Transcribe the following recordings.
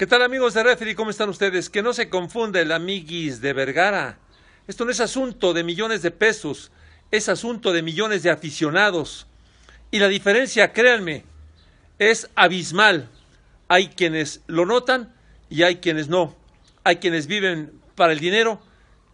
¿Qué tal amigos de Referee? ¿Cómo están ustedes? Que no se confunda el amiguis de Vergara. Esto no es asunto de millones de pesos, es asunto de millones de aficionados. Y la diferencia, créanme, es abismal. Hay quienes lo notan y hay quienes no. Hay quienes viven para el dinero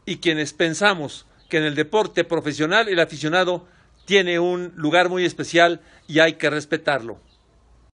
y quienes pensamos que en el deporte profesional el aficionado tiene un lugar muy especial y hay que respetarlo.